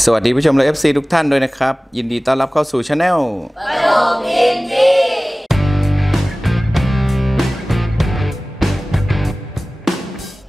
สวัสดีผู้ชมและ FC ทุกท่านด้วยนะครับ ยินดีต้อนรับเข้าสู่ channel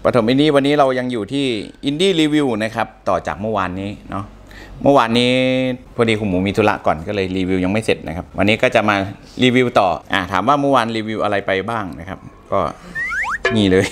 ปฐมอินดี้วันนี้เรายังอยู่ที่อินดี้รีวิวนะครับ ต่อจากเมื่อวานนี้เนาะเมื่อวานนี้พอดีครูหมูมีธุระก่อนก็เลยรีวิวยังไม่เสร็จนะครับ วันนี้ก็จะมารีวิวต่ออ่าถามว่าเมื่อวานรีวิวอะไรไปบ้างนะครับ ก็นี่เลย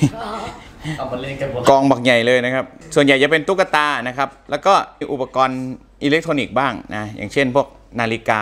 เอามาเล่นกันบนกองบักใหญ่เลยนะครับ ส่วนใหญ่จะเป็นตุ๊กตานะครับ แล้วก็มีอุปกรณ์อิเล็กทรอนิกส์บ้างนะ อย่างเช่นพวกนาฬิกา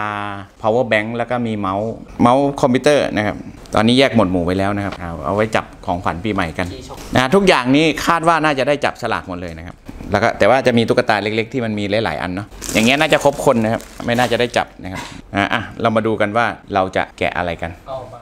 power bank แล้วก็มีเมาส์ เมาส์คอมพิวเตอร์นะครับ ตอนนี้แยกหมวดหมู่ไปแล้วนะครับ เอาเอาไว้จับของขวัญปีใหม่กันนะทุกอย่างนี้คาดว่าน่าจะได้จับสลากหมดเลยนะครับ แล้วก็แต่ว่าจะมีตุ๊กตาเล็กๆ ที่มันมีหลายๆอันเนาะ อย่างเงี้ยน่าจะครบคนนะครับ ไม่น่าจะได้จับนะครับ อะอะเรามาดูกันว่าเราจะแกะอะไรกันเอามา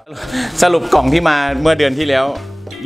สรุปกล่องที่มาเมื่อเดือนที่แล้ว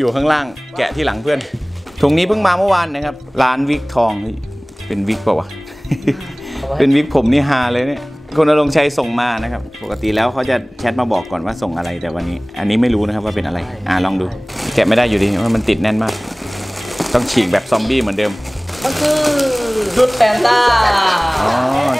อยู่ข้างล่างแกะที่หลังเพื่อนถุงนี้เพิ่งมาเมื่อวานนะครับ ร้านวิกทองเฮ้ยเป็นวิกเปล่าวะเป็นวิกผมนี่ฮาเลยเนี่ยคุณอรงค์ชัยส่งมานะครับ ปกติแล้วเขาจะแชทมาบอกก่อนว่าส่งอะไรแต่วันนี้ อันนี้ไม่รู้นะครับว่าเป็นอะไร อ่าลองดู แกะไม่ได้อยู่ดีเพราะมันติดแน่นมาก ต้องฉีกแบบซอมบี้เหมือนเดิมมันคือชุดแฟนตาอ๋อ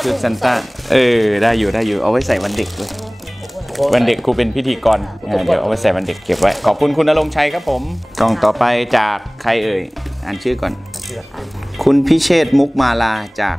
ชุดซันต้าเออได้อยู่ได้อยู่เอาไว้ใส่วันเด็กด้วย วันเด็กครูเป็นพิธีกรอ่าเดี๋ยวเอาไว้ใส่วันเด็กเก็บไว้ ขอบคุณคุณนรงค์ชัยครับผมกล่องต่อไปจากใครเอ่ย อ่านชื่อก่อน คุณพิเชษฐ์มุกมาลาจาก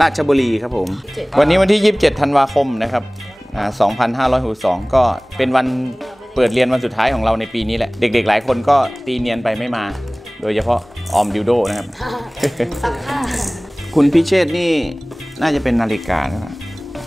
ราชบุรีครับผม วันนี้วันที่ 27 ธันวาคมนะครับอ่า2562 ก็เป็นวันเปิดเรียนวันสุดท้ายของเราในปีนี้แหละ เด็กๆ หลายคนก็ตีเนียนไปไม่มา โดยเฉพาะออมดิวโดนะครับ คุณพิเชษฐ์นี่น่าจะเป็นนาฬิกานะครับ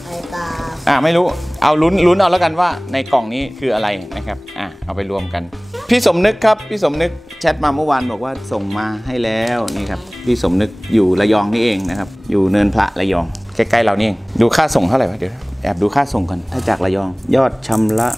ไอตา อ่าไม่รู้เอาลุ้นลุ้นเอาแล้วกันว่าในกล่องนี้คืออะไรนะครับอ่าเอาไปรวมกัน พี่สมนึกครับพี่สมนึกแชทมาเมื่อวานบอกว่าส่งมาให้แล้วนี่ครับพี่สมนึกอยู่ระยองนี่เองนะครับอยู่เนินพระระยองใกล้ๆเรานี่เองดูค่าส่งเท่าไหร่วะเดี๋ยวแอบดูค่าส่งก่อนถ้าจากระยอง ยอดชำระ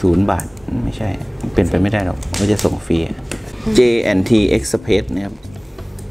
ศูนย์บาทไม่ใช่เป็นไปไม่ได้หรอกว่าจะส่งฟรีอะ J&T Express นะครับ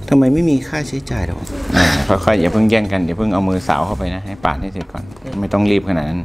ทำไมไม่มีค่าใช้จ่ายหรออ่าค่อยๆอย่าเพิ่งแย่งกันอย่าเพิ่งเอามือสาวเข้าไปนะให้ปาดให้เสร็จก่อนไม่ต้องรีบขนาดนั้น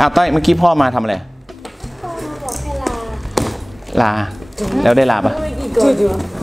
อ้าวต้อยเมื่อกี้พ่อมาทำอะไรพ่อมาบอกให้ลาลาแล้วได้ลาปะ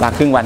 ลาครึ่งวัน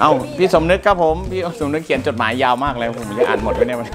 เอ้าพี่สมนึกครับผม พี่สมนึกเขียนจดหมายยาวมากเลยผมจะอ่านหมดไว้เนี่ยมัน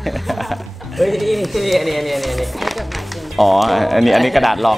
เฮ้ยนี่นี่นี่นี่นี่นี่ให้จดหมายจริงอ๋อ อันนี้อันนี้กระดาษรอง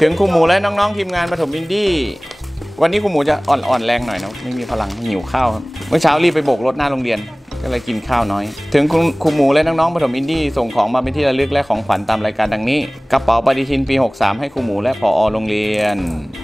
ถึงครูหมูและน้องๆทีมงานปฐมอินดี้ วันนี้ครูหมูจะอ่อนๆแรงหน่อยนะไม่มีพลังหิวข้าวครับเมื่อเช้ารีบไปโบกรถหน้าโรงเรียนก็เลยกินข้าวน้อย ถึงคุณครูหมูและน้องๆปฐมอินดี้ส่งของมาเป็นที่ระลึกและของขวัญตามรายการดังนี้ กระเป๋าปฏิทินปี 63 ให้ครูหมูและผอโรงเรียน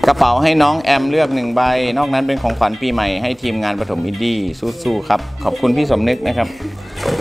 กระเป๋าให้น้องแอมเลือกหนึ่งใบ นอกนั้นเป็นของขวัญปีใหม่ให้ทีมงานปฐมอินดี้สู้ๆครับ ขอบคุณพี่สมนึกนะครับ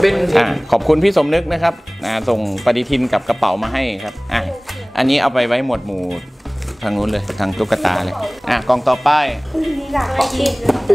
เป็นอ่าขอบคุณพี่สมนึกนะครับอ่าส่งปฏิทินกับกระเป๋ามาให้ครับอะอันนี้เอาไปไว้หมวดหมู่ ทางนู้นเลยทางตุ๊กตาเลยอะกล่องต่อไปไปชิด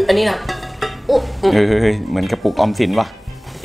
อันนี้นะเฮ้ยเหมือนกระปุกออมสินว่ะ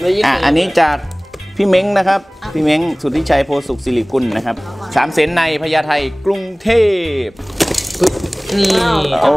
เลยยี่อะสิบอันนี้จากพี่เม้งนะครับ พี่เม้งสุทธิชัยโพสุขสิริกุลนะครับสามเสนในพญาไทกรุงเทพ นี่โอ้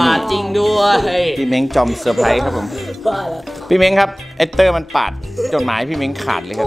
ประณีตจริงด้วยพี่เม้งจอมเซอร์ไพรส์ครับผมพี่เม้งครับเอสเตอร์มันปาดจดหมายพี่เม้งขาดเลยครับ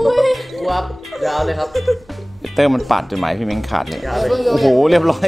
วับยาวเลยครับเอสเตอร์มันปาดจดหมายพี่เม้งขาดเลยยาวเลยโอ้โหเรียบร้อย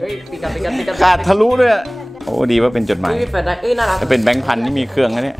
เฮ้ยปีกันปีกันปีกันขาดทะลุด้วยอะโอ้ดีว่าเป็นจดหมายเฮ้ยแฟนได้เอ้ยน่ารักถ้าเป็นแบงค์พันนี่มีเครื่องนะเนี่ย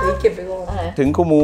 เฮ้ยเก็บไปก่อนถึงคู่หมู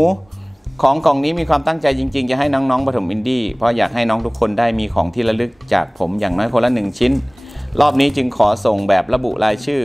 ของกล่องนี้มีความตั้งใจจริง ๆ จะให้น้องๆปฐมอินดี้เพราะอยากให้น้องทุกคนได้มีของที่ระลึกจากผมอย่างน้อยคนละหนึ่งชิ้น รอบนี้จึงขอส่งแบบระบุรายชื่อ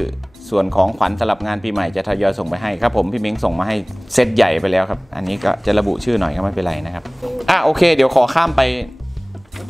ส่วนของขวัญสำหรับงานปีใหม่จะทยอยส่งไปให้ครับผมพี่เม้งส่งมาให้เซตใหญ่ไปแล้วครับ อันนี้ก็จะระบุชื่อหน่อยก็ไม่เป็นไรนะครับอะโอเค เดี๋ยวขอข้ามไป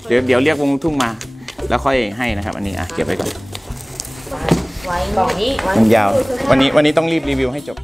เดี๋ยวเดี๋ยวเรียกวงลูกทุ่งมา แล้วค่อยให้นะครับ อันนี้อะเก็บไว้ก่อนไว้กล่องนี้ไว้มันยาว วันนี้วันนี้ต้องรีบรีวิวให้จบ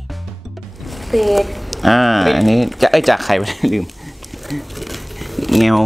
เป็ดอ่าอันนี้จะไอ้ยจากใครไปลืมเงว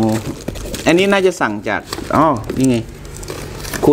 อันนี้น่าจะสั่งจากอ๋อนี่ไง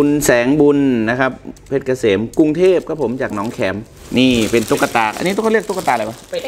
คุณแสงบุญนะครับ เพชรเกษมกรุงเทพครับผมจากหนองแขม นี่เป็นตุ๊กตา อันนี้ตุ๊กเรียกตุ๊กตาอะไรวะเป็ด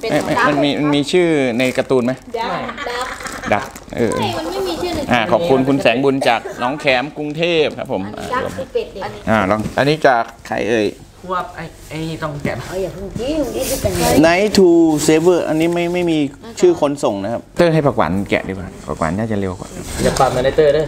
เป็ดไม่ไม่มันมีมันมีชื่อในการ์ตูนไหมดักดักดักเออเออมันไม่มีชื่อหนึ่งอ่าขอบคุณคุณแสงบุญจากหนองแขมกรุงเทพครับผมอ่าดักรวมคือเป็ดเด็กอ่าลองอันนี้จากใครเอ่ยวับไอ้ไอ้นี่ต้องแกะเอาอย่าเพิ่งจิ้มนี่จะเป็นไง Night to Saver อันนี้ไม่ไม่มีชื่อคนส่งนะครับ เตอร์ให้ผักหวานแกะดีกว่าผักหวานน่าจะเร็วกว่าอย่าปาดมาในเตอร์เด้อ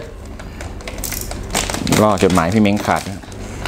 รอจดหมายพี่เม้งขาดนะ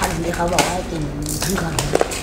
อันนี้เขาบอกว่าให้กินทั้งค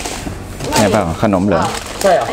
ำใช่เปล่าขนมเหรอใช่เหรอ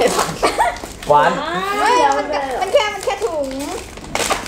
หวานเฮ้ยมันก็มันแค่มันแค่ถุง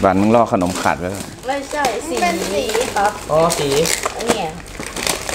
หวานมึงลอกขนมขาดไว้แล้วไม่ใช่สีเป็นสีครับอ๋อสีอันเนี้ย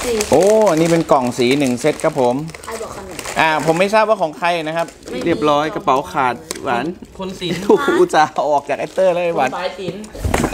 สีโอ้อันนี้เป็นกล่องสีหนึ่งเซตครับผมใครบอกขนมอ่าผมไม่ทราบว่าของใครนะครับ เรียบร้อยกระเป๋าขาดหวานคนสินถูกอุตส่าห์เอาออกจากไอเตอร์เลยหวานปลายสิน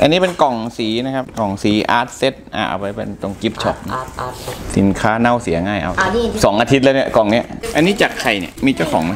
อันนี้เป็นกล่องสีนะครับ กล่องสีอาร์ตเซตอ่าเอาไว้เป็นตรงกิฟต์ช็อปอาร์ตอาร์ตสินค้าเน่าเสียง่ายเอาอ่านี่ สองอาทิตย์แล้วเนี่ยกล่องเนี้ย อันนี้จากใครเนี่ยมีเจ้าของไหม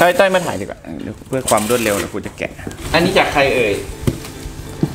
ต้อยต้อยมาถ่ายดีกว่าเดี๋ยวเพื่อความรวดเร็วนะกูจะแกะ อันนี้จากใครเอ่ย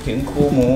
ถึงครูหมู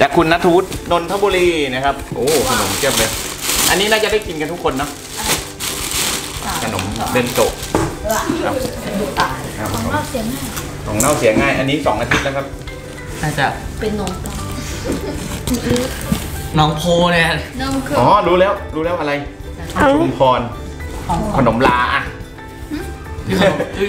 จากคุณนัทวุฒินนทบุรีนะครับ โอ้ขนมเจียบเลย อันนี้น่าจะได้กินกันทุกคนเนาะ ขนมเบนโตะครับครับของเน่าเสียง่าย ของเน่าเสียง่าย อันนี้สองอาทิตย์แล้วครับ น่าจะเป็นนมน้องโพเนี่ยนมคืออ๋อรู้แล้วรู้แล้วอะไรชุมพรขนมลาอะ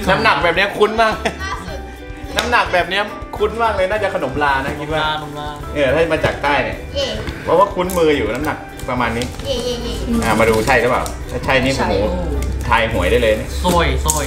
น้ำหนักแบบเนี้ยคุ้นมากล่าสุดน้ำหนักแบบเนี้ยคุ้นมากเลยน่าจะขนมลานะคิดว่าลาลงลาเออถ้ามาจากใต้เนี่ยเย่เพราะว่าคุ้นมืออยู่น้ำหนักประมาณนี้เย่เย่เย่อ่ามาดูใช่หรือเปล่าถ้าใช่นี่ผมทายหวยได้เลยนะซอยซอย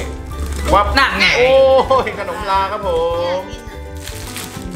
ว่านั่นไงโอ้ยขนมลาครับผม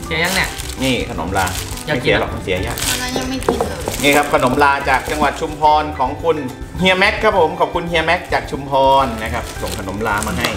เจ๊ยังเนี่ย นี่ขนมลาอยากไม่กินเสียหรอกมันเสียยากตอนนั้นยังไม่กินเลยนี่ครับขนมลาจากจังหวัดชุมพรของคุณเฮียแม็กครับผมขอบคุณเฮียแม็กจากชุมพรนะครับส่งขนมลามาให้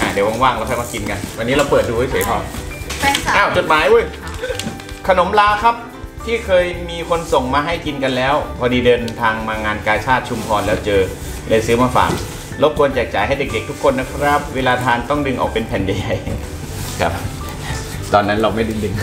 อ่าเดี๋ยวว่างๆเราค่อยมากินกัน วันนี้เราเปิดดูเฉยๆพอแฟนสาวอ้าวจดหมายเว้ยขนมลาครับ ที่เคยมีคนส่งมาให้กินกันแล้ว พอดีเดินทางมางานกาชาติชุมพรแล้วเจอเลยซื้อมาฝากรบกวนแจกจ่ายให้เด็กๆ ทุกคนนะครับ เวลาทานต้องดึงออกเป็นแผ่นใหญ่ๆครับ ตอนนั้นเราไม่ได้ดึง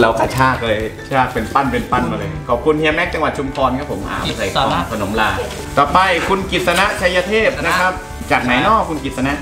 เรากระชากเลยชากเป็นปั้นเป็นปั้นมาเลย ขอบคุณเฮียแม็กจังหวัดชุมพรครับผมอ่าใส่กล่องขนมลา ต่อไปคุณกิษณะชัยเทพนะครับ จากไหนนอกคุณกิษณะ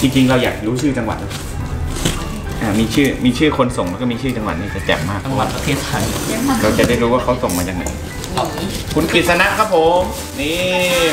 จริงๆ เราอยากรู้ชื่อจังหวัดนะอ่ามีชื่อมีชื่อคนส่งแล้วก็มีชื่อจังหวัดนี่จะแจ่มมากจังหวัดประเทศไทยเราจะได้รู้ว่าเขาส่งมาจากไหนคุณกิษณะครับผม นี่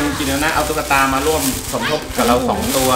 คุณกิษณะเอาตุ๊กตามาร่วมสมทบกับเราสองตัว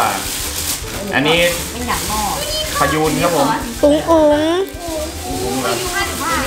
อันนี้ไม่อยากนอก พยูนครับผมอุ๋งอุ๋ง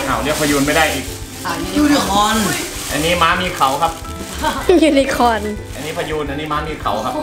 อ้าวเรียกพยูนไม่ได้อีกยูนิคอร์นอันนี้ม้ามีเขาครับ ยูนิคอร์นอันนี้พยูน อันนี้ม้ามีเขาครับ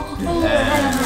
เออ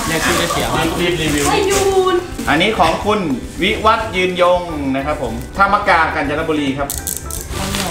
เนี่ยชื่อเสียงรีบรีบรีวิวพยูน อันนี้ของคุณวิวัฒน์ยืนยงนะครับผมท่ามะกากัญจนบุรีครับ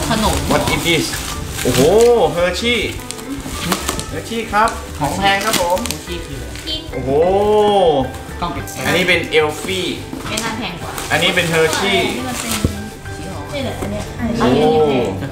ขนม What it is โอ้โห เฮอร์ชี่เฮอร์ชี่ครับ ของแพงครับผมที่คืออะไรโอ้โห ต้องปิดเสียงอันนี้เป็นเอลฟี่ ไม่น่าแพงกว่าอันนี้เป็นเฮอร์ชี่นี่แหละอันเนี้ยโอ้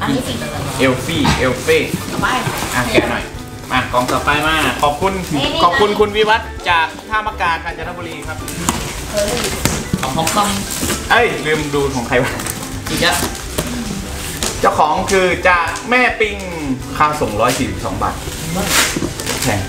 อันนี้สีอะไรเอลฟี่ เอลฟี่ต่อไปอะแกะหน่อย มากล่องต่อไปมา ขอบคุณ ขอบคุณคุณวิวัฒน์จากท่ามะกากัญจนบุรีครับของของคเอ้ยลืมดูของใครวะำอีกแล้วเจ้าของคือจากแม่ปิงค่าส่ง142บาทแพง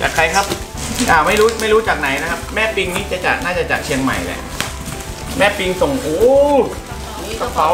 จากใครครับ อ่าไม่รู้ไม่รู้จากไหนนะครับ แม่ปิงนี่จะจากน่าจะจากเชียงใหม่แหละแม่ปิงส่งโอ้กระเป๋า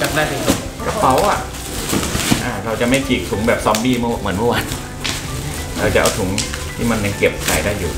จากได้ถึงกระเป๋าอะอ่าเราจะไม่ฉีกถุงแบบซอมบี้เมื่อเหมือนเมื่อวานเราจะเอาถุงที่มันยังเก็บใส่ได้อยู่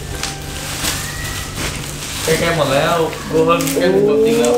ใกล้ๆหมดแล้วดูมันใกล้ถึงตัวจริงแล้ว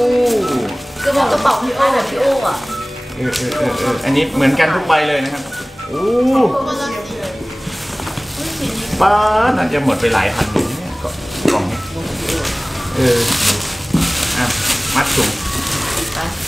ก็บอกกระเป๋าพี่โอ้แบบพี่โอ้อะเออเออเออเอออันนี้เหมือนกันทุกใบเลยนะครับโอ้ ป้าน่าจะหมดไปหลายพันอยู่เนี่ยกล่องเนี้เอออะมัดถุง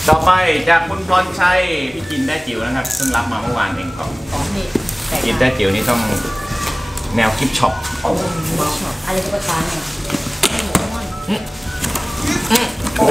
ต่อไปจากคุณพรชัยพี่กินได้จิ๋วนะครับเพิ่งรับมาเมื่อวานเองกล่องของนี่แต่กินได้จิ๋วนี่ต้องแนวกิฟช็อปอะไรตุ๊กตาเนี่ยโอ้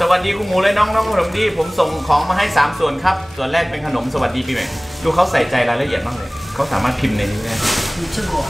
สวัสดีคุณหมูและน้องน้องขนมดี ผมส่งของมาให้ 3 ส่วนครับ ส่วนแรกเป็นขนมสวัสดีปีใหม่ดูเขาใส่ใจรายละเอียดมากเลย เขาสามารถพิมพ์ในนี้ได้มีชื่อบัว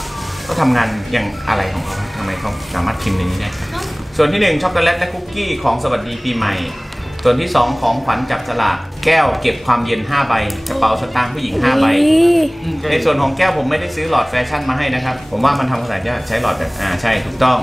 เขาทำงานอย่างอะไรของเขาทำไมเขาสามารถพิมพ์ในนี้ได้ ส่วนที่1ช็อกโกแลตและคุกกี้ของสวัสดีปีใหม่ ส่วนที่2ของขวัญจับฉลากแก้วเก็บความเย็น 5 ใบ กระเป๋าสตางค์ผู้หญิง 5 ใบในส่วนของแก้วผมไม่ได้ซื้อหลอดแฟชั่นมาให้นะครับ ผมว่ามันทำความสะอาดยากใช้หลอดแบบอ่าใช่ถูกต้อง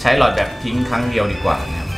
ใช้หลอดแบบทิ้งครั้งเดียวดีกว่านะครับ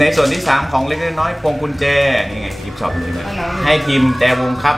ในส่วนที่ 3 ของเล็กๆน้อยๆพวงกุญแจนี่ไง gift shop เลยนะให้ทีมแต่วงครับ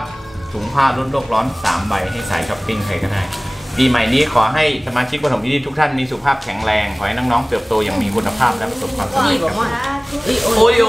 ถุงผ้าลดโลกร้อน 3 ใบให้สายช้อปปิ้งใครก็ได้ปีใหม่นี้ขอให้สมาชิกประถมอินดี้ทุกท่านมีสุขภาพแข็งแรง ขอให้น้องๆเติบโตอย่างมีคุณภาพและประสบความสำนี่เร็จบอกครับว่าเอ้ย Oreo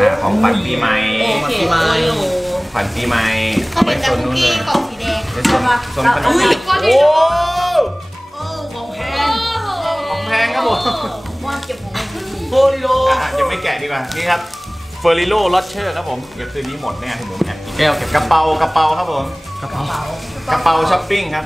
อ่าของขวัญปีใหม่โอเคปีใหม่โอ้โหขวัญปีใหม่ก็เอาเป็ไว้นจากส่วนคุกนู้นเลกี้ยกล่องสีแดงไว้ส่วนส่วนขนมอุ้ยโอ้โอ้ กะดีกว่านี่ครับ Ferrero Rocher ครับผมเดี๋ยวคืนนี้หมดแน่คุณผมแอบกินแก้วเก็บกระเป๋ากระเป๋าครับผมกระเป๋ากระเป๋าช้อปปิ้งครับ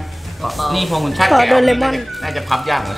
นี่พวงกุญแจถ้าขอแกะโดเรมอน น่าจะพับยากเลย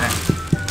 อะ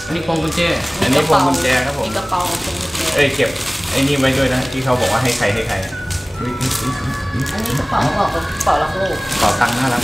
อันนี้พวงกุญแจอันนี้พวงกุญแจครับผมมีกระเป๋าตรงกุญแจเอ้ยเก็บไอ้นี่ไว้ด้วยนะที่เขาบอกว่าให้ใครให้ใครนะอันนี้กระเป๋าบอกกระเป๋ารักโลกเป๋าตังค์น่ารัก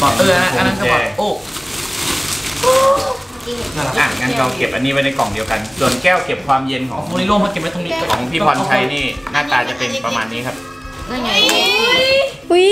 ก่อนเอออันนั้นกระเป๋าโอ้น่ารัก อะงั้นเราเก็บอันนี้ไว้ในกล่องเดียวกัน ส่วนแก้วเก็บความเย็นของโฟลิโลมาเก็บไว้ตรงนี้ของพี่พรชัยนี่หน้าตาจะเป็นประมาณนี้ครับนั่นไงวิ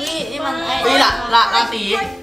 นี่นี่มันไอ้นี่ละละราศี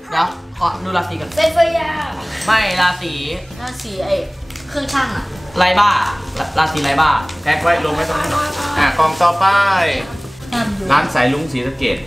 เดี๋ยวขอดูราศีกันเซฟเฟียไม่ราศีน่าสีไอ้เครื่องช่างอะไรบ้าราราศีไรบ้าแพ็คไว้รวมไว้ตรงนี้อะกล่องต่อไปร้านสายลุงศรีสะเกด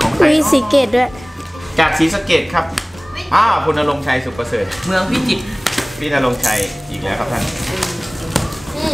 ของใครวิสีเกตด้วย จากศรีสะเกดครับ อ้าวคุณนรงค์ชัยสุขประเสริฐเมืองพิจิตรพี่นรงค์ชัยอีกแล้วครับท่าน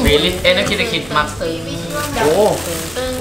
เบลิสเอ็นคิดคิดมาตึงโอ้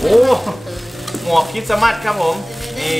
โอ้หมวกคริสต์มาสครับผมนี่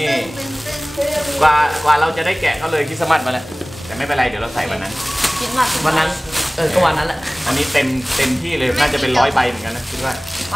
กว่ากว่าเราจะได้แกะก็เลยคริสต์มาสมาแล้วแต่ไม่เป็นไรเดี๋ยวเราใส่วันนั้นคริสต์มาสวันนั้นเออก็วันนั้นแหละอันนี้เต็มเต็มที่เลยน่าจะเป็นร้อยใบเหมือนกันนะคิดว่าไป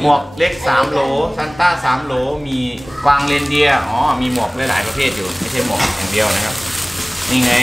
หมวกเล็ก3โหลซานต้า3โหลมีกวางเรนเดียร์อ๋อมีหมวกหลายๆประเภทอยู่ไม่ใช่หมวกอย่างเดียวนะครับ นี่ไง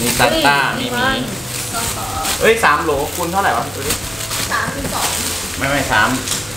มีซานต้า มีหมีเอ้ยสามโหลคูณเท่าไหร่วะดูดิสามสิบสองไม่ไม่สาม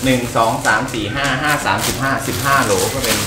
หนึ่งสองสามสี่ห้าห้าสามสิบห้าสิบห้าโหลก็เป็น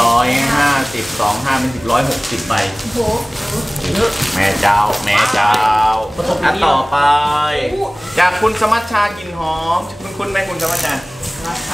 ร้อยห้าสิบสองห้าเป็นสิบร้อยหกสิบใบโหแม่เจ้า แม่เจ้าประสบอันการณ์ต่อไป จากคุณสมัชชากินหอม คุณคุณไหมคุณสมัชชา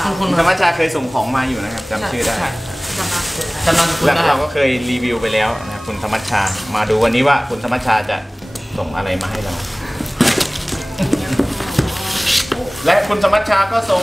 คุณคุณสมัชชาเคยส่งของมาอยู่นะครับจำชื่อได้ จำนำคุณแล้วได้เราก็เคยรีวิวไปแล้วนะครับคุณสมัชชา มาดูวันนี้ว่าคุณสมัชชาจะส่งอะไรมาให้เรา และคุณสมัชชาก็ส่ง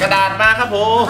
กระดาษมาครับผม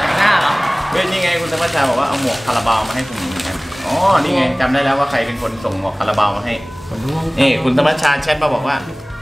แต่งหน้าเหรอเฮ้ยนี่ไงคุณสมัชชาบอกว่าเอาหมวกคาราบาวมาให้คุณหญิงเหมือนกันอ๋อนี่ไงจำได้แล้วว่าใครเป็นคนส่งหมวกคาราบาวมาให้คนดวงนี่คุณสมัชชาแชทมาบอกว่า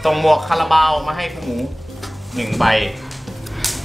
ส่งหมวกคาราบาวมาให้คุณหมูหนึ่งใบ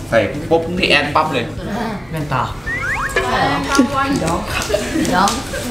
ใส่ปุ๊บพี่แอนปั๊บเลย แว่นตาน้อง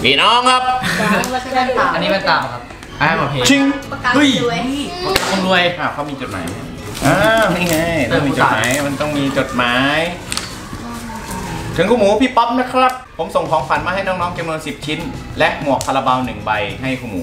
พี่น้องครับไม่ใช่แว่นตาอันนี้แว่นตาเหรอครับอ่ามาเพลงชิงประกันเฮ้ยสวยคนรวยอ้าวเขามีจดหมายไหมอ้าวนี่ไงต้องมีจดหมายมันต้องมีจดหมายถึงคุณหมูพี่ป๊อปนะครับ ผมส่งของขวัญมาให้น้องๆจำนวน 10 ชิ้น และหมวกคาราบาวหนึ่งใบให้คุณหมู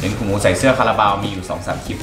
เห็นคุณหมูใส่เสื้อคาราบาวมีอยู่2อสามคลิป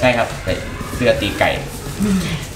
ใช่ครับใส่เสื้อตีไก่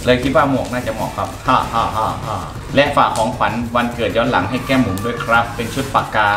เลยคิดว่าหมวกน่าจะเหมาะครับฮ่าฮ่าฮ่าฮ่าและฝากของขวัญวันเกิดย้อนหลังให้แก้มหมุมด้วยครับ เป็นชุดปากกา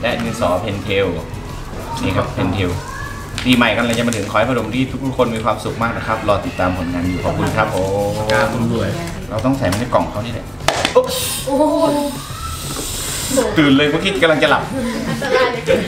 และดินสอ Pentel นี่ครับ Pentel ปีใหม่กันเลยจะมาถึงขอให้ประถมอินดี้ทุกๆคนมีความสุขมากนะครับ รอติดตามผลงานอยู่ขอบคุณครับผมกาคนรวย เราต้องใส่มันในกล่องเขานี่แหละอุ๊บตื่นเลยเมื่อกี้กำลังจะหลับอันตรายเลย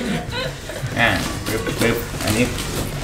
อ่าปึ๊บปึ๊บอันนี้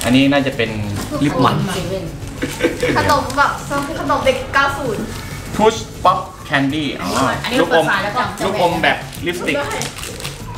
อันนี้น่าจะเป็นลิปมันเซเว่น ขนมแบบขนมเด็ก 90 Push Popแคนดี้อ๋ออันนี้ลูกเปิอดมฝาแล้วก็ลูกอมแบบลิปสติก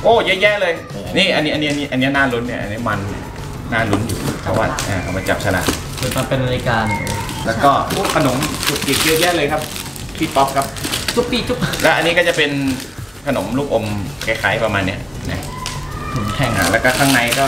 โอ้เยอะแยะเลย นี่อันนี้อันนี้อันนี้อันนี้น่าลุ้นเนี่ยอันนี้มันน่าลุ้นอยู่เพราะว่าอ่าเอามาจับฉลากเหมือนมันเป็นนาฬิกาเนี่ยแล้วก็พวกขนมจุกจิกเยอะแยะเลยครับพี่ป๊อปครับจุ๊บปีจุ๊บและอันนี้ก็จะเป็นขนมลูกอมคล้ายๆประมาณเนี้ยนะถุงแข่งอ่าแล้วก็ข้างในก็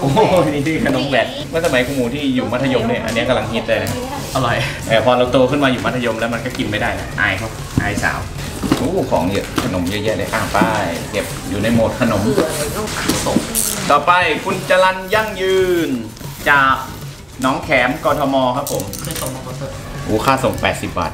โอ้โหนี่ที่ขนมแบดเมื่อสมัยคุณหมูที่อยู่มัธยมเนี่ยอันนี้กำลังฮิตเลยนะอร่อยแต่พอเราโตขึ้นมาอยู่มัธยมแล้วมันก็กินไม่ได้นะอายเขาอายสาวโอ้ของเยอะขนมเยอะแยะเลยอะไป้ายเก็บอยู่ในโหมดขนมส่งต่อไปคุณจรันยั่งยืน จากหนองแขมกทมครับผมเคยส่งมาเขาเถอะโอ้ค่าส่ง 80 บาท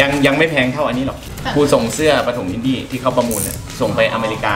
ยังยังไม่แพงเท่าอันนี้หรอกครูส่งเสื้อประถมอินดี้ที่เขาประมูลเนี่ยส่งไปอเมริกา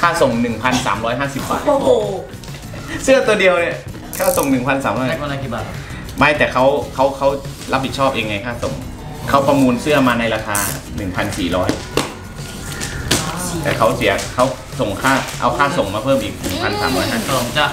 ค่าส่ง 1,350 บาท โอ้โห เสื้อตัวเดียวเนี่ย ค่าส่ง ได้1,300วันละกี่บาทไม่แต่เขาเขาเขารับผิดชอบเองไงค่าส่ง เขาประมูลเสื้อมาในราคา 1,400 แต่เขาเสียเขาส่งค่าเอาค่าส่งมาเพิ่มอีก 1,350ขนมจะ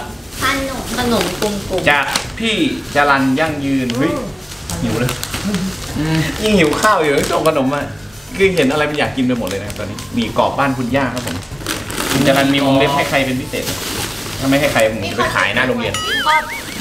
ขนมขนมกลมจากพี่จรันยั่งยืนเฮ้ยหิวเลยยิ่งหิวข้าวอยู่ส่งขนมมาคือเห็นอะไรมันอยากกินไปหมดเลยนะตอนนี้มีกรอบบ้านคุณย่าครับผม คุณจรันมีวงเล็บให้ใครเป็นพิเศษไหมถ้าไม่ให้ใครผมจะไปขายหน้าโรงเรียน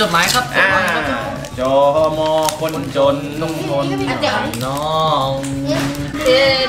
จดหมายครับจดอ่าหมายครับจอมอคนจนต้องทนอันเดียวน้อง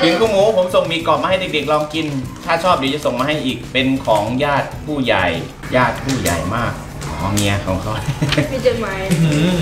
ถึงกุ้งหมูผมส่งมีกรอบมาให้เด็กๆลองกิน ถ้าชอบเดี๋ยวจะส่งมาให้อีกเป็นของญาติผู้ใหญ่ ญาติผู้ใหญ่มากอ๋อเมียของเขามีจดหมายอืม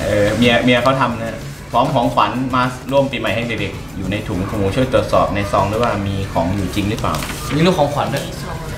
เออเมียเมียเขาทำนะพ ร้อมของขวัญมาร่วมปีใหม่ให้เด็กๆ อยู่ในถุงกุ้งหมูช่วยตรวจสอบในซองด้วยว่ามีของอยู่จริงหรือเปล่า มีลูกของขวัญด้วย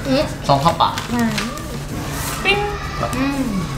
อืมซองข้าวป่า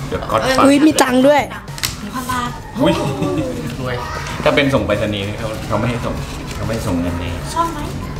เดี๋ยวก็ฟังอุ้ยมีตังค์ด้วยอุ๊ยด้วยถ้าเป็นส่งไปรษณีย์นี่เขาเขาไม่ให้ส่งเขาไม่ให้ส่งเงินนี่ชอบไหม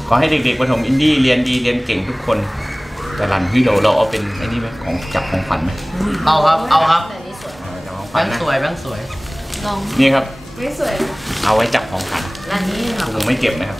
ขอให้เด็กๆประถมอินดี้เรียนดีเรียนเก่งทุกคน แต่รันพี่เราเราเอาเป็นไอ้นี่ไหมของจับของขวัญไหมเอาครับเอาครับแบบนี้สวยเออจับของขแบวัญงค์นะสวยแบงค์สวยลองนี่ครับ ไม่สวยเอาไว้จับของขวัญร้านนี้เหรอผมไม่เก็บนะครับ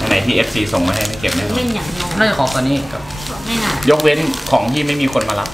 อันไหนที่ FC ส่งมาให้ไม่เก็บแน่นอไม่นอย่างนองน่าจะของตัวนี้กับไม่น่ายกเว้นของที่ไม่มีคนมารับ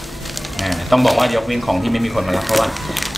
อ่าต้องบอกว่ายกเว้นของที่ไม่มีคนมารับเพราะว่า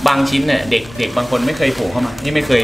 บางชิ้นเนี่ยเด็กเด็กบางคนไม่เคยโผล่เข้ามา นี่ไม่เคย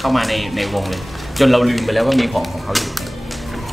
เข้ามาในในวงเลย จนเราลืมไปแล้วว่ามีของของเขาอยู่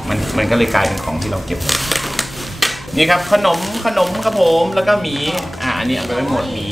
มันมันก็เลยกลายเป็นของที่เราเก็บไว้นี่ครับขนมขนมครับผมแล้วก็หมีอ่าอันนี้เอาไปไว้หมวดหมี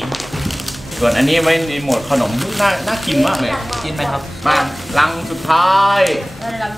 ส่วนอันนี้ไว้ในหมวดขนมน่าน่ากินมากเลย กินไหมครับ มาลังสุดท้ายระดับ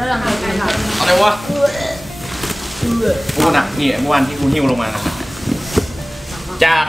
ระดับเป็นไงครับอะไรวะกูน่ะนี่เมื่อวานที่กูหิ้วลงมานะจาก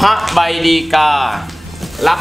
พระใบดีกาลัก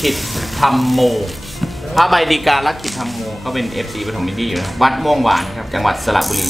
ขิดธรรมโม พระใบดีกาลักขิดธรรมโมเขาเป็น FC ปฐมมินดี้อยู่นะครับวัดม่วงหวานครับ จังหวัดสระบุรี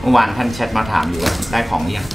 เมื่อวานท่านแชทมาถามอยู่ว่าได้ของหรือยัง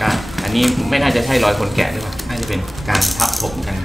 ก็ อันนี้ไม่น่าจะใช่รอยคนแกะหรือเปล่าน่าจะเป็นการทับถมกัน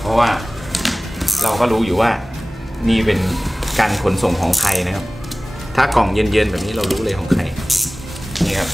เพราะว่าเราก็รู้อยู่ว่านี่เป็นการขนส่งของใครนะครับ ถ้ากล่องเย็นๆแบบนี้เรารู้เลยของใครนี่ครับ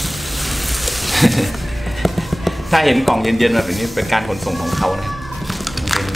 ถ้าเห็นกล่องเย็นๆแบบนี้เป็นการขนส่งของเขานะครับมันเป็น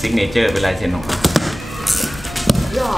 signature เป็นลายเซ็นของเขาย่อ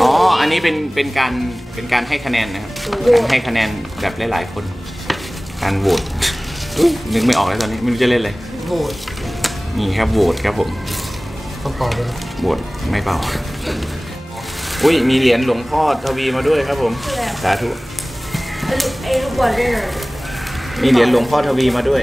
อ๋อ อันนี้เป็นเป็นการเป็นการให้คะแนนนะครับ การให้คะแนนแบบหลายๆคน การโหวตอุ๊ย นึกไม่ออกแล้วตอนนี้ไม่รู้จะเล่นเลยโหดนี่ครับโหวตครับผมต้องต่อด้วยโหวตไม่เป่าอุ้ยมีเหรียญหลวงพ่อทวีมาด้วยครับผมสาธุไอ้ลูกบอลเนี่ยมีเหรียญหลวงพ่อทวีมาด้วย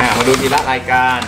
อ่ามาดูทีละรายการ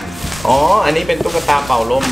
อ๋ออันนี้เป็นตุ๊กตาเป่าลม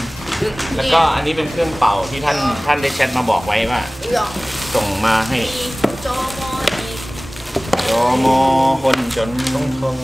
แล้วก็อันนี้เป็นเครื่องเป่าที่ท่านท่านได้แชทมาบอกไว้ว่าหยอกส่งมาให้มีจอมออีกโยมอคนจนต้องทนน้อง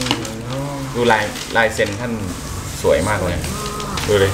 ดูลายลายเซ็นท่านสวยมากเลย ดูเลย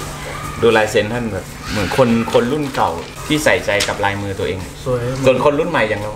ดูลายเซ็นท่านแบบเหมือนคนคนรุ่นเก่าที่ใส่ใจกับลายมือตัวเอง สวยส่วนคนรุ่นใหม่อย่างเรา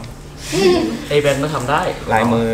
ไอแบงค์ก็ทำได้ลายมือ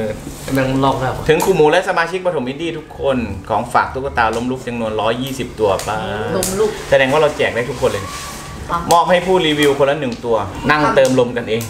ไอแบงค์ลอกได้ปะถึงครูหมูและสมาชิกปฐมอินดี้ทุกคนของฝากตุ๊กตาล้มลุกจำนวน 120 ตัวป้าลมลูกแสดงว่าเราแจกได้ทุกคนเลยเนี่ยปั๊ มมอบให้ผู้รีวิวคนละหนึ่งตัว นั่งเติมลมกันเอง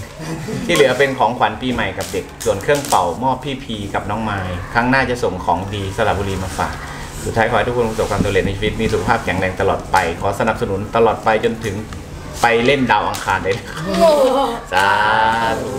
ที่เหลือเป็นของขวัญปีใหม่กับเด็ก ส่วนเครื่องเป่ามอบพี่พีกับน้องไม้ครั้งหน้าจะส่งของดีสระบุรีมาฝาก สุดท้ายขอให้ทุกคนประสบความสำเร็จในชีวิตมีสุขภาพแข็งแรงตลอดไป ขอสนับสนุนตลอดไปจนถึงไปเล่นดาวอังคารได้เลยสาธุ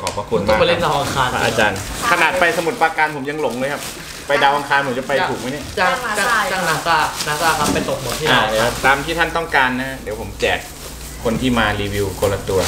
ขอบพระคุณต้อมางกไปเล่นคดารับวอังคารพระอาจารย์ ขนาดไปสมุทรปราการผมยังหลงเลยครับ ไปดาวอังคารผมจะไปถูกไหมเนี่ยจ้างจ้างจ้างนาซานาซาครับไปตกหมดที่อ่าดาวอังเดี๋ยวคารตามที่ท่านต้องการนะ เดี๋ยวผมแจกคนที่มารีวิวคนละตัว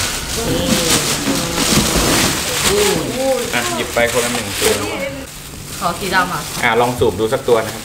อะหยิบไปคนละหนึ่งตัวขอสีดำอะ อ่าลองสูบดูสักตัวนะครับ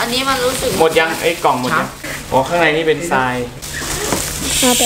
อันนี้มันรู้สึกหมดยังไอ้กล่องหมดยังอ๋อข้างในนี่เป็นทรายเอาไป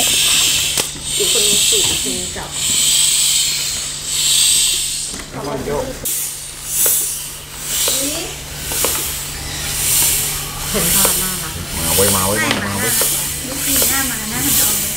อีกคนนึงสูบอีกคนนึงจับ เห็นภาพหน้านะมาไว้มาไว้มามาไว้ลูกปีหน้ามาหน้าหันเอาเลย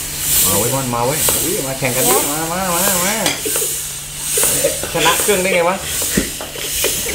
มาไว้มามาไว้อุ้ยมาแข่งกันดิมามามามาชนะเครื่องได้ไงวะ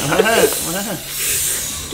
มามา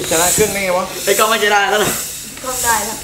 ชนะเครื่องได้ไงวะไอ้ก็ไม่จะได้แล้วนะก็ได้แล้ว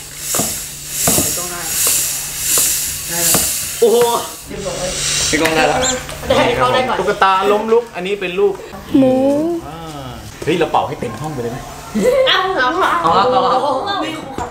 ต้องได้โอ้โหพี่กองได้แล้วได้เข้าได้ก่อนตุ๊กตาล้มลุกอันนี้เป็นรูปหมูอ่าเฮ้ยเราเป่าให้เต็มห้องไปเลยไหมเอาเอาเอาเอาครับเอาครับ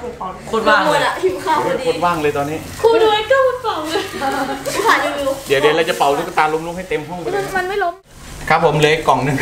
โคตรว่างหมเลยอะหิวข้าวพอดีคตรว่างเลยตอนนี้ครูดูไอ้ก้าวมันเป่าเลยผู้ผ่านรีวิวเดี๋ยวเดี๋ยวเราจะเป่าตุ๊กตาล้มลุกให้เต็มห้องไปเลยมันไม่ล้มครับผมเลยกล่องหนึ่ง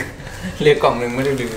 เลยกล่องหนึ่งไม่ได้ลืม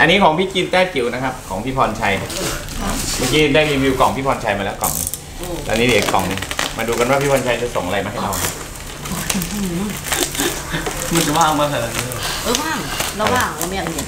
อันนี้ของพี่กินแต้จิ๋วนะครับ ของพี่พรชัยเมื่อกี้ได้รีวิวกล่องพี่พรชัยมาแล้วกล่องตอนนี้เดี๋ยวกกล่องนึงมาดูกันว่าพี่พรชัยจะส่งอะไรมาให้เรามันจะว่างมาขนาดนี้เลยเออว่างเราว่างเราไม่อยากเห็น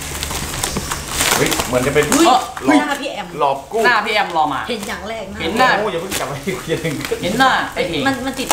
เฮ้ยเหมือนจะเป็นอุ้ยหลหอกน้าพี่แอม หลอกกู้หน้าพี่แอมรอมา เห็นอย่างแรกนะเห็นหน้าโอ้อย่าเพิ่งกลับไปอย่าเพิ่งเห็นหน้าไอ้เองมันมันติด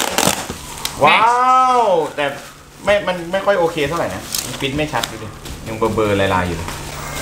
ว้าว แต่ไม่ มันไม่ค่อยโอเคเท่าไหร่นะฟิตไม่ชัดดูดิ ยังเบลอๆลายๆอยู่เลย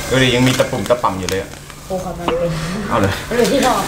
ดูดิยังมีตะปุ่มตะป่ำอยู่เลยอะโอ้ครับมันเป็นเอาเลยมันเป็นที่นอน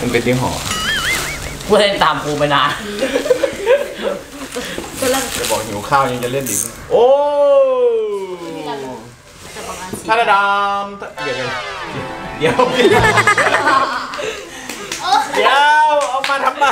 มันเป็นที่ห่อกูเล่นตามกูไปนานก็เริ่มจะบอกหิวข้าวยังจะเล่นอีกโอ้ จะประมาณสี่ท่าดามเดี๋ยวเดี๋ยวเดี๋ยวเดี๋ยวเอามาทำไม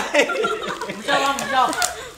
ผมชอบผมชอบ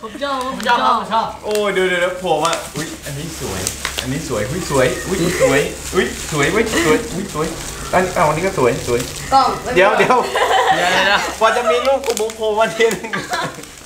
ผมชอบผมผมชชออบบผมชอบโอ้ยดูดูดูโผล่มาอุ้ยอันนี้สวย อันนี้สวยอุ้ยสวยอุ้ยสวยอุ้ยสวยอุ้ยสวยอุ้ยสวยอันนี้เอาอันนี้ก็สวยสวยกล่องไม่เดี๋ยวเดี๋ยวเดี๋ยวนะพอจะมีรูปกูบุโผล่มาทีนึง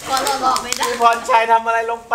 พอเราบอกไม่ได้พี่พรชัยทำอะไรลงไป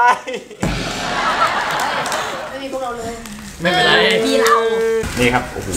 ไม่มีพวกเราเลยไม่เป็นไรมีเรา นี่ครับ โอ้โห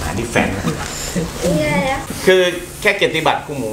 หาที่แฟนนะนี่ไงนะคือแค่เกียรติบัตรครูหมู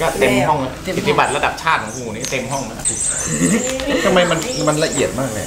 ก็เต็มห้องแล้วเกียรติบัตรระดับชาติของครูหมูนี่เต็มห้องแล้วทำไมมันมันละเอียดมากเลย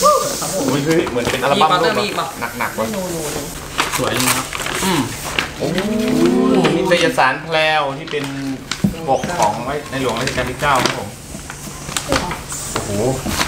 โอ้ยเฮ้ยเหมือนเป็นอัลบั้มรูปแบบหนักๆว่ะสวยเลยนะครับอืมโอ้โหนิตยสารแพลวที่เป็นปกของในหลวงรัชกาลที่เก้าครับผมโอ้โห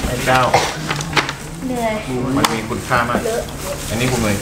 ไอ้เจ้า เหนื่อยมันมีคุณค่ามาก อันนี้คุณเลย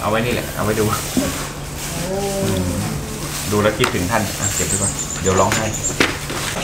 เอาไว้นี่แหละ เอาไว้ดูอืมดูแล้วคิดถึงท่านอะเก็บไว้ก่อนเดี๋ยวร้องไห้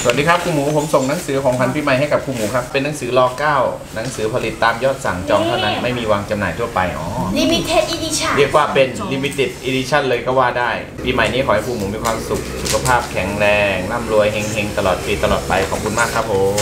สวัสดีครับครูหมูผมส่งหนังสือของพันพี่ใหม่ให้กับครูหมูครับ เป็นหนังสือรอเก้าหนังสือผลิตตามยอดสั่งจองเท่านั้น ไม่มีวางจำหน่ายทั่วไปอ๋อ limited edition เรียกว่าเป็น limited edition เลยก็ว่าได้ ปีใหม่นี้ขอให้ครูหมูมีความสุข สุขภาพแข็งแรงร่ำรวยเฮงๆ ตลอดปีตลอดไปขอบคุณมากครับผม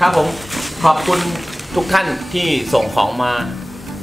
ครับผม ขอบคุณทุกท่านที่ส่งของมา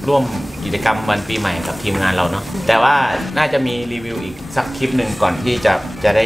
ร่วมกิจกรรมวันปีใหม่กับทีมงานเราเนาะแต่ว่าน่าจะมีรีวิวอีกสักคลิปหนึ่งก่อนที่จะจะได้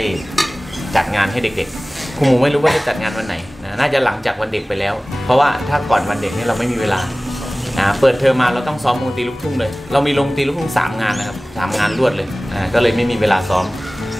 จัดงานให้เด็กๆครูหมูไม่รู้ว่าจะจัดงานวันไหนนะน่าจะหลังจากวันเด็กไปแล้ว เพราะว่าถ้าก่อนวันเด็กนี่เราไม่มีเวลาอ่าเปิดเทอมมาเราต้องซ้อมวงตีลูกทุ่งเลย เรามีวงตีลูกทุ่งสามงานนะครับสามงานรวดเลยอ่าก็เลยไม่มีเวลาซ้อม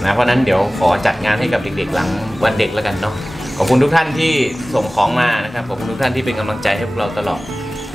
นะเพราะนั้นเดี๋ยวขอจัดงานให้กับเด็กๆหลังวันเด็กแล้วกันเนาะ ขอบคุณทุกท่านที่ส่งของมานะครับ ขอบคุณทุกท่านที่เป็นกำลังใจให้พวกเราตลอด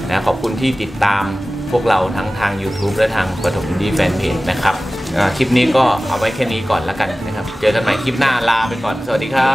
นะขอบคุณที่ติดตามพวกเราทั้งทาง YouTube และทางปฐมดีแฟนเพจนะครับอ่าคลิปนี้ก็เอาไว้แค่นี้ก่อนแล้วกันนะครับ เจอกันใหม่คลิปหน้าลาไปก่อน สวัสดีครั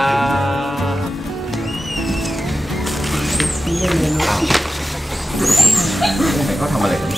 บเขาทำอะไรกัน